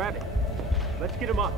Let's get him up.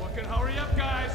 Fucking hurry up, guys!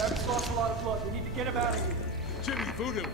Rabbit's lost a lot of blood. We need to get him out of here. Jimmy, Voodoo!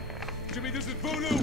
Jimmy, this is Voodoo!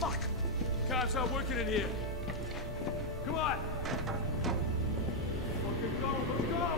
Fuck! Cops are working in here. Come on! Fucking go, let's go!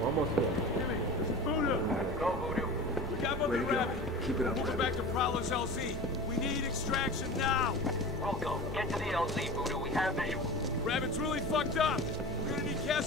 We're almost there. Jimmy, this is Voodoo! Go, Voodoo. We got Mother to go. Rabbit. Keep it up, Moving Rabbit. back to Prowler's LZ. We need extraction now! Wilco, get to the LZ, Voodoo. We have visual. Rabbit's really fucked up.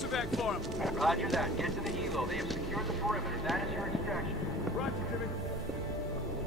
We're gonna need Casevac for him. Roger that. Get to the helo. They have secured the perimeter. That is your extraction. Roger, Jimmy.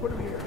Put him here.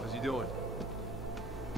How's he doing?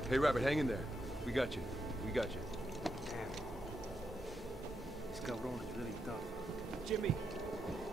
Hey, Robert, hang in there. We got you. We got you. Damn. This cabron is really tough. Jimmy,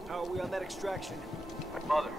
how are we on that extraction? Mother,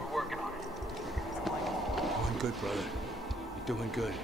we're working on it. Doing good, brother. You're doing good.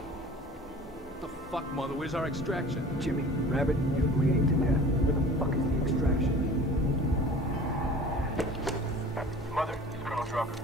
What the fuck, Mother? Where's our extraction? Jimmy, Rabbit, you're bleeding to death. Where the fuck is the extraction? Mother, it's Colonel Drucker.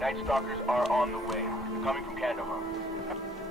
Night Stalkers are on the way. They're coming from Kandahar.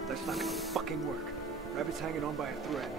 That's not gonna fucking work. Rabbit's hanging on by a thread.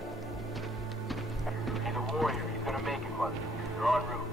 He's a warrior. He's gonna make it, Mother. They're en route.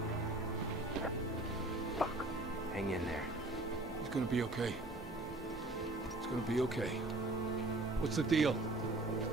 Fuck. Hang in there. He's gonna be okay. It's gonna be okay. What's the deal?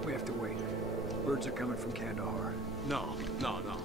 We have to wait. Birds are coming from Kandahar. No, no, no.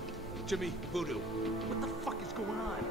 Jimmy, Voodoo. What the fuck is going on?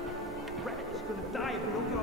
Rabbit is gonna die if we don't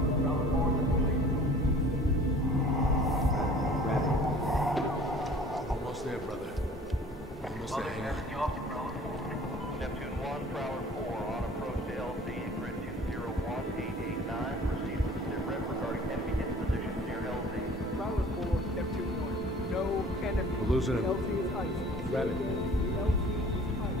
losing him. LZ is ice. Rabbit. LZ is ice.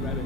Rabbit.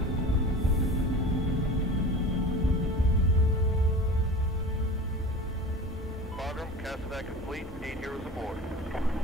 Bagram, Casevac complete, eight heroes aboard.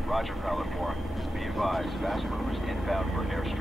Roger, Prowler 4. Be advised, fast movers inbound for airstrikes.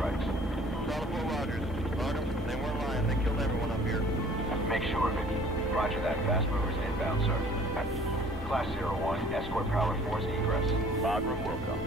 Class 01, escort Prowler 4's egress. Bagram will come.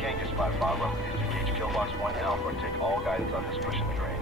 Gang to spot Bagram. Disengage Killbox 1 Alpha and take all guidance on this push in the drain.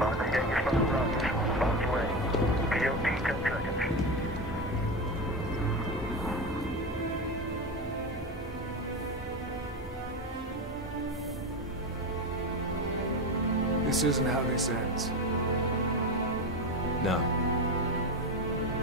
Bagram, get your fucking Rogers. On the way. POP 10 seconds. This isn't how this ends. No.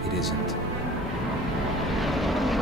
It isn't.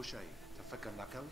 اخبال زنبوشایی تفکر نکن؟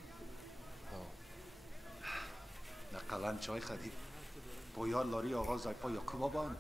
نقلن چای خدید باید لاری آقا زیپا یا کبابان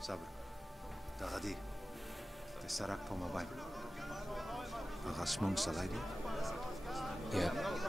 صبر دغدی تسرک پا مبین آقا سمون سلایدی Yeah.